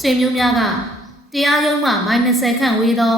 ဆွေမျိုးများကတရားရုံးမှမိုင်20ခန့်ဝေးသော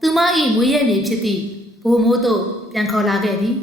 သူမ၏မွေးရည်နေဖြစ်သည့်ဘိုမိုးသို့ပြန်ခေါ်လာခဲ့သည်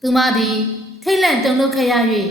သူမသည်ထိတ်လန့်တုန်လှုပ်ခဲ့ရ၍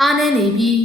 အားနည်းနေပြီး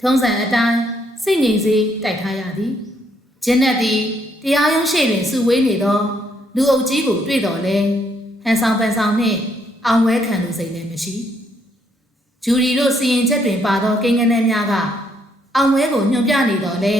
ထုံးစံအတိုင်းစိတ်ငြိမ်စေတိုက်ထားရသည်ဂျင်းနက်သည်တရားရုံးရှိတွင်စုဝေးနေသော လူအုပ်ကြီးကိုတွေ့တော်လဲဟန်ဆောင်ပန်ဆောင်နှင့်အောင်ဝဲခံလိုစိတ်လည်းမရှိဂျူရီတို့စီရင်ချက်တွင်ပါသောကိန်းဂဏန်းများကအောင်ဝဲကိုညွှန်ပြနေတော်လဲ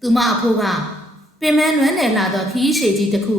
သူမအဖို့ကပင်မနွမ်းနယ်လာသောခီးရှည်ကြီးတစ်ခု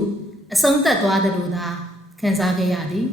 အဆုံးသက်သွားသလိုသာခံစားခဲ့ရသည်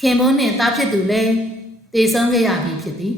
ခင်ပွန်းနှင့်တားဖြစ်သူလည်းတည်ဆုံးခဲ့ရပြီဖြစ်သည်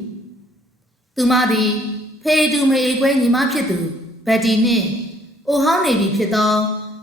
သူမသည်ဖေးတူမေကွဲညီမဖြစ်သူဘက်တီနှင့်အိုဟောင်းနေပြီဖြစ်သော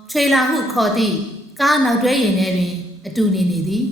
ထွေလာဟုခေါ်သည့်ကားနောက်တွဲရင်ထဲတွင် အတူနေနေသည်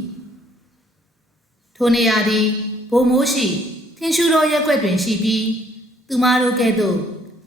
ထိုနေရာသည်ဘိုမိုးရှိထင်းရှူသောရက်ွက်တွင်ရှိပြီးသူမတို့ကဲ့သို့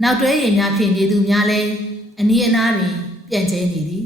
နောက်တွဲရင်များဖြစ်နေသူများလည်းအနီးအနားတွင်ပြန့်ကျဲနေသည်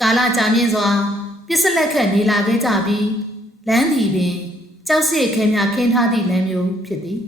ကာလကြာမြင့်စွာပစ္စလက်ခတ်နေလာခဲ့ကြပြီးလမ်းသည်ပင်ကြောက်စိတ်ခဲများခင်းထားသည့်လမ်းမျိုးဖြစ်သည်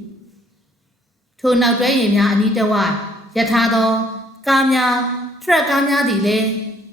ထိုနောက်တွဲရင်များအနီးတစ်ဝိုက်ရထားသောကားများထရက်ကားများသည်လည်း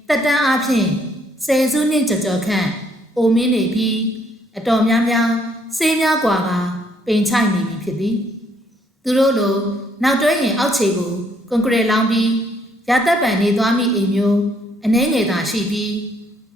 တက်တန်းအားဖြင့်ဆယ်စုနှစ်ကြော်ကြော်ခန့်အိုမင်းနေပြီးအတော်များများဆေးများกว่าကပိန်ချိုက်နေပြီဖြစ်သည်သူတို့လို နောက်တွဲရင်အောက်ခြေကိုကွန်ကရစ်လောင်းပြီးရသက်ပံနေသွားမိအိမ်မျိုးအနှဲငယ်သာရှိပြီး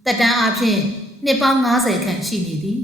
တက်တန်းအားဖြင့်နှစ်ပေါင်း90ခန့်ရှိနေသည်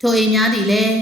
ထိုအိမ်များသည်လည်း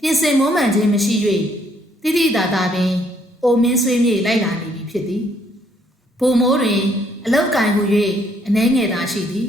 ပြင်ဆင်မွမ်းမံခြင်းမရှိ၍တိတိတသာပင်အိုမင်းဆွေးမြေလိုက်လာနေပြီဖြစ်သည်ဘုံမိုးတွင် အလောက်ကင်ဟု၍အနှဲငယ်သာရှိသည်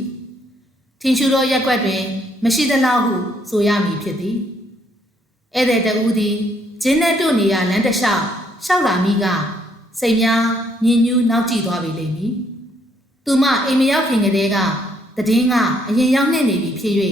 ထင်ရှူသောရက်ွက်တွင် မရှိသလောက်ဟုဆိုရမည်ဖြစ်သည်ဧည့်သည်တဦးသည်ဂျင်းနဲ့တို့နေရလမ်းတစ်လျှောက် လျှောက်လာမိကစိတ်များညင်ညူးနောက်ကျသွားပြီလိမ့်မည်သူမအိမ်မရောက်ခင်ကတည်းကတည်င်းကအရင်ရောက်နေနေပြီဖြစ်၍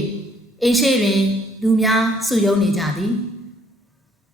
အိမ်ရှိတွင်လူများစုယုံနေကြသည်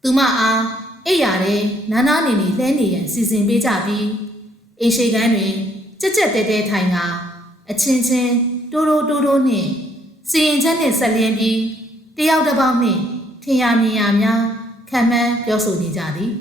သူမအားအိပ်ရာထဲနာနာနေနေလှဲနေရန်စီစဉ်ပေးကြပြီးအိမ်ရှိကန်းတွင်ကြက်ကြက်တဲတဲထိုင်ကအချင်းချင်းတိုးတိုးတိုးတိုးနှင့်စီရင်ချက်နှင့်ဆက်လျင်းပြီးတယောက်တစ်ပေါက်နှင့်ထင်ရမြင်ရများခံမှန်းပြောဆိုနေကြသည်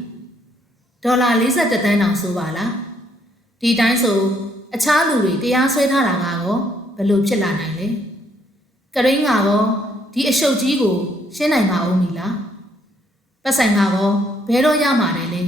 ဒေါ်လာ52တန်းတောင်ဆိုပါလားဒီတိုင်းဆိုအခြားလူတွေတရားစွဲထားတာကတော့ဘယ်လိုဖြစ်လာနိုင်လဲကရင်းကတော့ဒီအရှုပ်ကြီးကို ရှင်းနိုင်ပါဦးမီလားပတ်ဆိုင်ကတော့ဘယ်တော့ရမှာလဲလဲ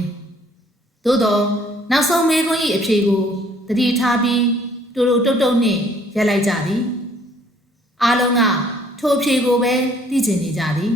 သို့တော့နောက်ဆုံးမေးခွန်းဤအဖြေကိုတတိထားပြီးတူတူတုတ်တုတ်နှင့်ရက်လိုက်ကြသည်အားလုံးကထိုအဖြေကိုပဲသိကျင်နေကြသည်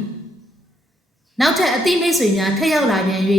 နောက်ထပ်အသိမိတ်ဆွေများထက်ရောက်လာပြန်၍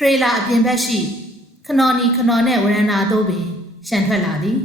ထရေလာအပြင်ဘက်ရှိခနော်နီခနော်နဲ့ဝရန်နာတို့ပင်ရှန်ထွက်လာသည်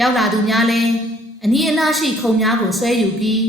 ရောက်လာသူများလည်းအနီးအနားရှိခုံများကိုဆွဲယူပြီး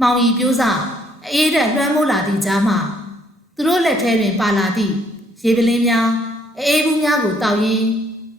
မှောင်ရီပြိုးစအေးတဲ့လွှမ်းမိုးလာသည့်ကြားမှသူတို့လက်ထဲတွင်ပါလာသည့်ရေပလင်းများအေးဘူးများကိုတောက်ရင်း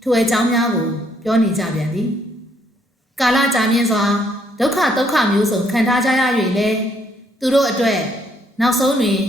ထိုအကြောင်းများကိုပြောနေကြပြန်သည်ကာလကြာမြင့်စွာဒုက္ခဒုက္ခမျိုးစုံခံထားကြရ၍လဲသူတို့အတွက်နောက်ဆုံးတွင်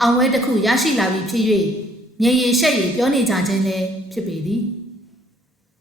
အောင်ဝဲတစ်ခုရရှိလာပြီဖြစ်၍ မြေရည်ရှက်ရည်ပြောနေကြခြင်းလည်းဖြစ်ပေသည်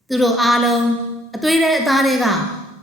သူတို့အားလုံးအသွေးထဲအသားထဲက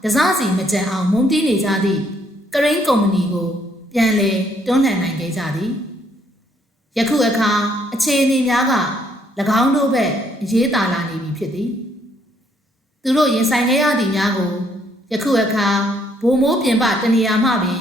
တစားစီမကြံအောင်မုန်းတီးနေကြသည့်ကရင်းကုမ္ပဏီကို ပြန်လည်တွန်းလှန်နိုင်ခဲ့ကြသည်ယခုအခါအခြေအနေများက၎င်းတို့ဘက်အရေးတာလာနေပြီဖြစ်သည်သူတို့ရင်ဆိုင်ခဲ့ရသည့်များကိုယခုအခါဘိုးမိုးပြင်ပတနေရာမှပင်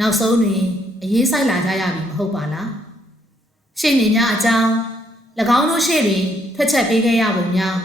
နောက်ဆုံးတွင် အရေးဆိုင်လာကြရပြီမဟုတ်ပါလားရှေ့နေများအကြောင်း၎ င်းတို့ရှေ့တွင်ထွက်ချက်ပေးခဲ့ရပုံများ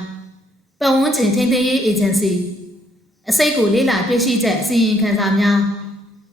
ပတ်ဝန်းကျင်ထိန်းသိမ်းရေးအေဂျင်စီအစိတ်ကိုလေးလာတွေ့ရှိချက်အစီရင်ခံစာများ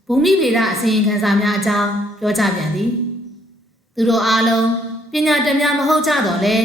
ဘူမိဗေဒအစီရင်ခံစာများအကြောင်းပြောကြပြန်သည် သူတို့အားလုံးပညာတတ်များမဟုတ်ကြတော့လဲ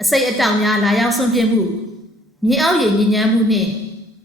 အစိတ်အတောင်များလာရောက်ဆွန့်ပြမှုမြေအောက်ရည်ညဉ့်ညမ်းမှုနှင့်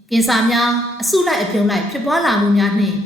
ကင်ဆာများအဆုလိုက်အပြုံလိုက်ဖြစ်ပွားလာမှုများနှင့်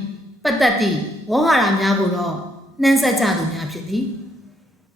ပတ်သက်သည့်ဝေါဟာရများကိုတော့နှမ်းဆက်ကြသူများဖြစ်သည်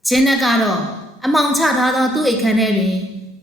ဂျင်းနက်ကတော့ အမောင်ချထားသောသူ့အိတ်ခမ်းထဲတွင်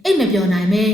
အိတ်မပြောနိုင်ပဲ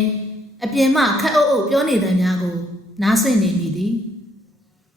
အပြင်မှခက်အုပ်အုပ်ပြောနေတဲ့များကို နားဆွင့်နေမိသည်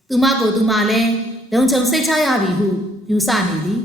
သူမကိုသူမလည်းလုံခြုံစိတ်ချရပြီဟုယူဆနေသည်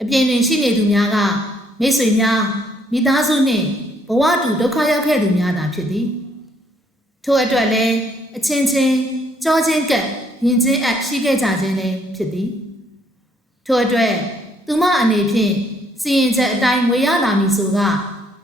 အပြင်တွင်ရှိနေသူများကမိတ်ဆွေများမိသားစုနှင့်ဘဝတူဒုက္ခရောက်ခဲ့သူများသာဖြစ်သည်ထို့အတွက်လည်းအချင်းချင်းကြောချင်းကပ်ရင်ချင်းအပ်ရှိခဲ့ကြခြင်းလည်းဖြစ်သည်ထို့အတွက်သူမအနေဖြင့် စီရင်ချက်အတိုင်းငွေရလာမည်ဆိုက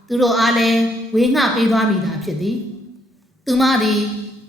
သူတို့အားလည်းဝေငှပေးသွားမိတာဖြစ်သည်သူမသည်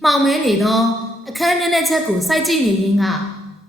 မှောင်မဲနေသောအခန်းမျက်နှာချက်ကိုစိုက်ကြည့်နေရင်းက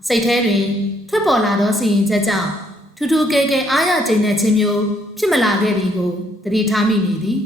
စိတ်ထဲတွင်ထွက်ပေါ်လာသောစီရင်ချက်ကြောင့်ထူးထူးကဲကဲအားရကျိန်တဲ့ခြင်းမျိုးဖြစ်မလာခဲ့သည်ကိုသတိထားမိနေသည်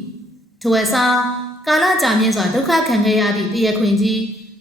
ထိုအစားကာလကြာမြင့်စွာဒုက္ခခံခဲ့ရသည့်တရားခွင်ကြီး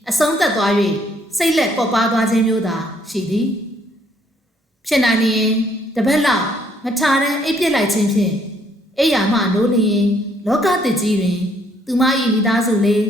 အဆုံးသက်သွား၍စိတ်လက်ပေါ်ပါသွားခြင်းမျိုးသာရှိသည်ဖြစ်နိုင်ရင်တပတ်လောက် မထားတမ်းအိပ်ပစ်လိုက်ခြင်းဖြင့်အိယာမှနိုးလျင်လောကတကြီးတွင် သူမ၏မိသားစုလေး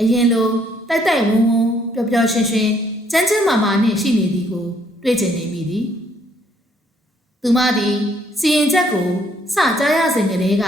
အရင်လိုတိုက်တိုက်ဝန်းဝန်းပျော်ပျော်ရွှင်ရွှင်ကျန်းကျန်းမာမာနှင့်ရှိနေသည်ကို တွေ့ကျင်နေမိသည်သူမသည်စီရင်ချက်ကိုစကြားရစဉ်ကလေးက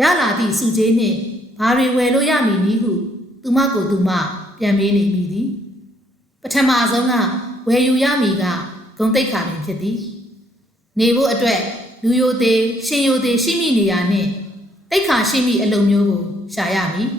ရလာသည့်စုကြီးနှင့်ဘာတွေဝယ်လို့ရမည်နည်းဟု သူမကိုသူမပြန်မေးနေမိသည်ပထမဆုံးကဝယ်ယူရမည်ကဂုံတိတ်ခါပင်ဖြစ်သည် နေဖို့အတွက် လူယိုသေးရှင်ယိုသေးရှိမိနေရနှင့်တိတ်ခါရှိမိအလုံးမျိုးကိုရှာရမည်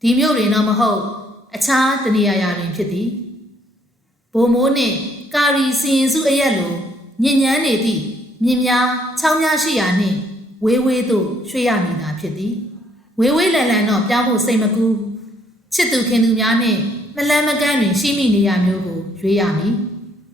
ဒီမျိုးတွင်တော့မဟုတ် အခြားတနေရာရာတွင်ဖြစ်သည်ဘုံမိုးနှင့်ကာရီစီရင်စုအရက်လိုညဉ့်ညမ်းနေသည့်မြင်များချောင်းများရှိရာနှင့်ဝေးဝေးသို့ရွှေ့ရမည်သာဖြစ်သည်ဝေးဝေးလန်လန်တော့ပြောင်းဖို့စိတ်မကူးချစ်သူခင်သူများနှင့်မလန်းမကန်းတွင်ရှိမိနေရမျိုးကိုရွေးရမည်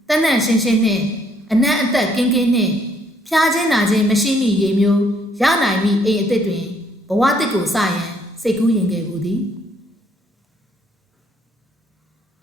တနန့်ရှင်းရှင်းနှင့်အနက်အသက်ကင်းကင်းနှင့် ဖျားခြင်းနာခြင်းမရှိမိရေမျိုးရနိုင်မိအိမ်အသစ်တွင်ဘဝတစ်ကိုစရန်စိတ်ကူးရင်ခဲ့ဘူးသည်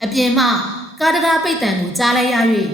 အပြင်မှကားတကားပိတ်တံကိုကြားလိုက်ရ၍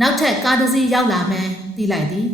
နောက်ထပ်ကားတစ်စီးရောက်လာမှန်းသိလိုက်သည်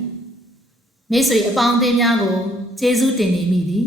မိတ်ဆွေအပေါင်းအသင်းများကိုကျေးဇူးတင်နေမိသည်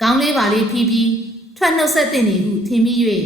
ခေါင်းလေးပါလေးဖြီးပြီးထွက်နှုတ်ဆက်တင်နေဟုထင်မိ၍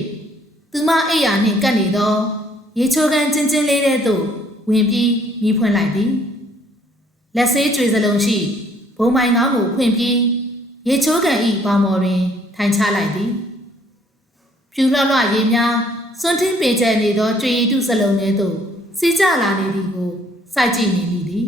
သူမအိယာနှင့်ကပ်နေသော ရေချိုးကန်ချင်းချင်းလေးတဲ့သို့ဝင်ပြီးမိဖွင့်လိုက်သည် လက်ဆေးကြွေစလုံးရှိဘုံမိုင်ကောင်းကိုဖွင့်ပြီးရေချိုးကန်ဤဘောင်မော်တွင် ထိုင်ချလိုက်သည်ဖြူလှလှရေများစွန့်ထင်းပေကျနေသောကြွေရည်တုစလုံးထဲသို့စီးကြလာနေသည်ကိုစိုက်ကြည့်နေမိသည်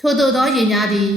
ထို့သောသောရေများသည်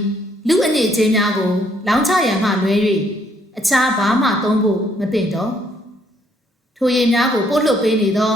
လူအနည်းချင်းများကို လောင်းချရန်မှလွဲ၍အခြားဘာမှသုံးဖို့မသင့်တော့ထိုရေများကိုပို့လွတ်ပေးနေသော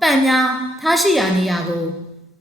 ပန့်များထားရှိရာနေရာကို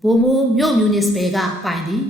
ဘိုမိုးမြို့မြူနစ်ပယ်ကပိုင်သည်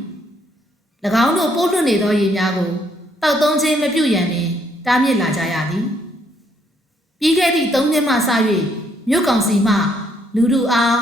၎င်းတို့ပို့လွတ်နေသောရေများကိုတောက်သုံးခြင်းမပြုရန်ပင်တားမြစ်လာကြရသည်ပြီးခဲ့သည့်၃နှစ်မှစ၍မြို့ကောင်စီမှ လူလူအား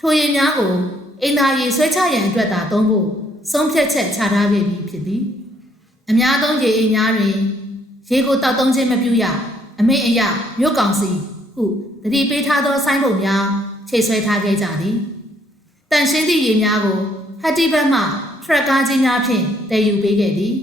ထိုရေများကိုအင်သာရေဆွဲချရန်အတွက်သာသုံးဖို့ဆုံးဖြတ်ချက်ချထားခဲ့ပြီးဖြစ်သည်အများသုံးရေအိမ်များတွင်ရေကိုတောက်သုံးခြင်းမပြုရအမိန့်အရမြို့ကောင်စီဟုတတိပေးထားသောဆိုင်းပုံများချိတ်ဆွဲထားခဲ့ကြသည် တန်ရှင်းသည့်ရေများကိုဟတ်တီဘတ်မှထရက်ကားကြီးများဖြင့်တည်ယူပေးခဲ့သည်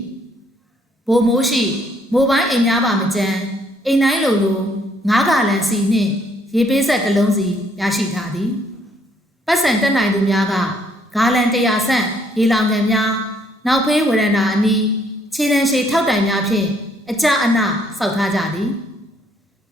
ဘိုမိုးရှိမိုဘိုင်းအိမ်များပါမကြမ်းအိမ်တိုင်းလိုလိုငါးကာလန်စီနှင့်ရေပေးဆက်တစ်လုံးစီရရှိထားသည်ပတ်စံတက်နိုင်သူများကဂါလန်100ဆန့်ရေလောင်ကန်များနောက်ဖေးဝရဏာအနီးခြေတန်းရှိထောက်တိုင်များဖြင့်အကြအနစောက်ထားကြသည်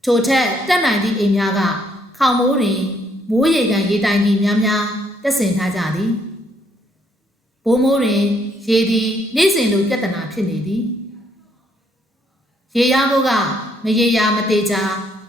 ထိုထက်တက်နိုင်သည့်အိမ်များကခေါင်မိုးတွင်မိုးရေကန်ရေတိုင်ကြီးများများ တက်ဆင်ထားကြသည်ဘိုးမိုးတွင်ရေသည်နေ့စဉ်လိုပြဿနာဖြစ်နေသည်ရေရဖို့ကမရေရာမသေးချာ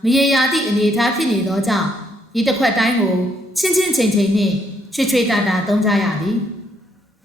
မရေရာသည့်အနေအထားဖြစ်နေသောကြောင့်ရေတစ်ခွက်တိုင်းကိုချင်းချင်းချိန်ချိန်နှင့်ချွေချွေတာတာသုံးကြရသည်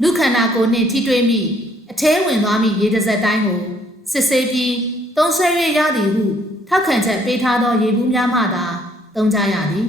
လူခန္ဓာကိုယ်နှင့်ထိတွေ့မိအထဲဝင်သွားမိရေတစ်စက်တိုင်းကိုစစ်ဆေးပြီးသုံးဆွဲရရသည်ဟုထောက်ခံချက်ပေးထားသောရေဘူးများမှသာသုံးကြရသည်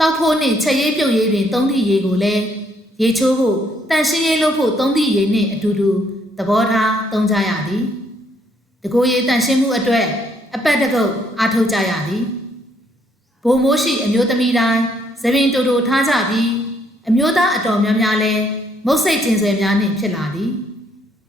တောက်ဖို့နှင့်ချက်ရေးပြုတ်ရေးတွင်သုံးသည့်ရေကိုလည်းရေချိုးဖို့တန်ရှင်းရေးလုပ်ဖို့သုံးသည့်ရေနှင့်အတူတူသဘောထားသုံးကြရသည်တကိုယ်ရေတန်ရှင်းမှုအတွက်အပတ်တကုတ်အားထုတ်ကြရသည်ဘုံမိုးရှိအမျိုးသမီးတိုင်းသပင်တူတူထားကြပြီးအမျိုးသားအတော်များများလဲမုတ်စိတ်ကျင်ဆွဲများနှင့်ဖြစ်လာသည်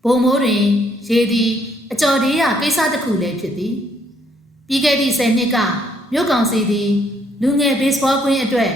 ဘုံမိုးတွင်ရေသည်အကျော်သေးရကိစ္စတစ်ခုလည်းဖြစ်သည်ပြီးခဲ့သည့်10နှစ်ကမြို့ကောင်စီသည် လူငယ်ဘေ့စ်ဘောကွင်းအတွက်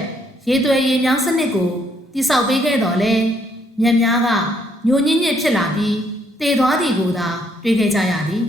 ရေသွယ်ရေမြောင်းစနစ်ကိုတိစောက်ပေးခဲ့တော်လဲမြက်များကညိုညင်းညစ်ဖြစ်လာပြီးတည်သွားသည်ကိုသာတွေ့ခဲ့ကြရသည်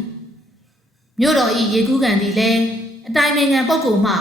မြို့တော်ဤရေကူးကန်သည်လည်းအတိုင်းနိုင်ငံပုဂ္ဂိုလ်မှ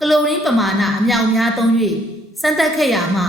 ကလိုရင်းပမာဏအမြောက်များသုံး၍စမ်းသပ်ခဲ့ရမှ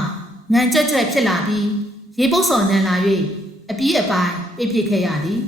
ငံကြွက်ကြွက်ဖြစ်လာပြီးရေပုတ်စော်နံလာ၍အပြီးအပိုင်ပြစ်ပြစ်ခဲ့ရသည်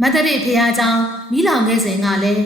မန္တလေးဖရာကျောင်းမိလောင်ခဲ့စဉ်ကလည်း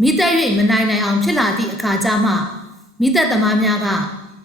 မိတက်၍မနိုင်နိုင်အောင်ဖြစ်လာသည့်အခါကျမှ မိသက်သမားများက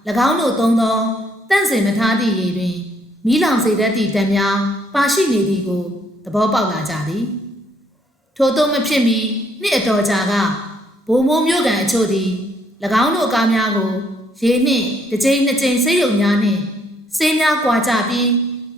၎င်းတို့သုံးသောတန့်စင်မထားသည့်ရေတွင်မီးလောင်စေတတ်သည့်ဓာတ်များပါရှိနေသည်ကိုသဘောပေါက်လာကြသည်ထို့သောမဖြစ်မီနှစ်အတော်ကြာကဘိုးမိုးမျိုးကန်အချို့သည်၎င်းတို့အကားများကိုရေနှင့်တစ်ကြိမ်နှစ်ကြိမ်ဆေးရုံများနှင့်ဆေးများကွာကြပြီး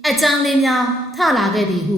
အကြမ်းလေးများထလာခဲ့သည်ဟု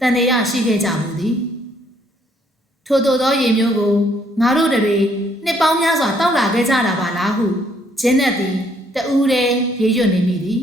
တန်တရားရှိခဲ့ကြမှုသည်ထို့သောသောရေမျိုးကိုငါတို့တွေ နှစ်ပေါင်းများစွာတောက်လာခဲ့ကြတာပါလားဟုဂျင်းနဲ့သည်တူးတဲ့ရေရွတ်နေမိသည်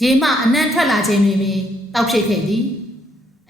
ရေမှအနံ့ထွက်လာခြင်းတွင်ပင်တောက်ဖြစ်ခဲ့သည်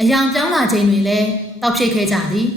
အယောင်ပြောင်းလာခြင်းတွင်လည်းတောက်ဖြစ်ခဲ့ကြသည်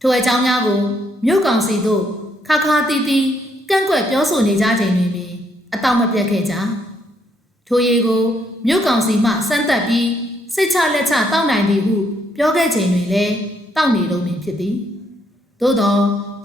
ထိုအကြောင်းများကိုမြို့ကောင်စီသို့ခါခါတီးတီးကန့်ကွက်ပြောဆိုနေကြခြင်းတွင်ပင်အတောက်မပြတ်ခဲ့ကြထိုရေကိုမြို့ကောင်စီမှစမ်းသက်ပြီးစိတ်ချလက်ချတောက်နိုင်သည်ဟု ပြောခဲ့ခြင်းတွင်လည်းတောက်နေလုံးပင်ဖြစ်သည် သို့သော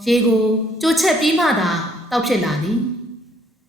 ရေကိုကြိုချက်ပြီးမှသာတောက်ဖြစ်လာသည်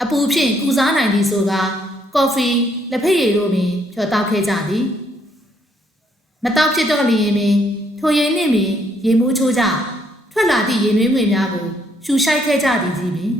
အပူဖြင့်ကုစားနိုင်သည်ဆိုကကော်ဖီလက်ဖက်ရည်တို့ပင်ဖြော်တောက်ခဲ့ကြသည်မတောက်ဖြစ်တော့လျင်ပင်ထိုရည်နှင့်ပင်ရေမိုးချိုးကြထွက်လာသည့်ရေနွေးငွေများကိုရှူရှိုက်ခဲ့ကြသည်ကြီးပင်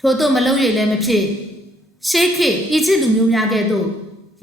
ထို့သို့မလုပ်ရလည်းမဖြစ်ရှေးခေတ်အီဂျစ်လူမျိုးများကဲ့သို့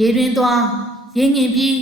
ရေတွင်သွားရေငင်ပြီး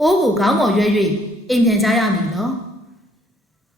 အိုးကိုခေါင်းပေါ်ရွဲ၍အိမ်ပြန်ကြရမည်နော်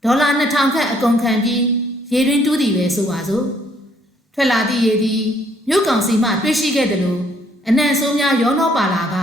ဒေါ်လာ2000ခန့်အကုန်ခံပြီးရေတွင်းတူးသည်ပဲဆိုပါစို့ထွက်လာသည့်ရေသည်မြို့ကောင်စီမှတွေ့ရှိခဲ့တယ်လို့အနံ့ဆိုးများရောနှောပါလာက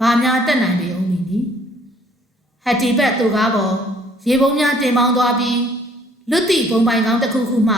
ဘာများတက်နိုင်ပေအောင်မည်နီဟက်တီဘက်သူကားပေါ်ရေပုံးများတင်ပေါင်းသွားပြီးလွတ်သည့်ဘုံပိုင်ကောင်းတစ်ခုခုမှ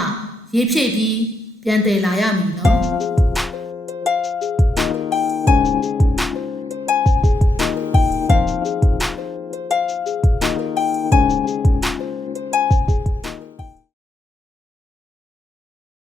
ရေဖြည့်ပြီးပြန်တည်လာရမည်နော်